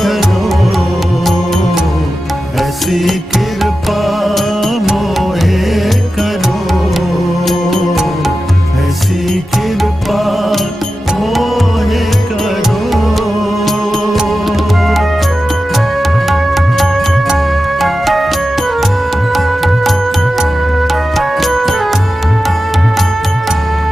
धरो ऐसी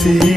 você.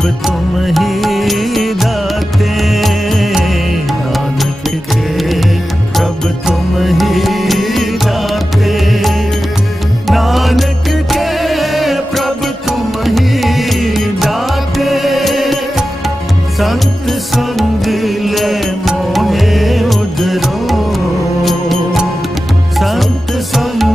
अब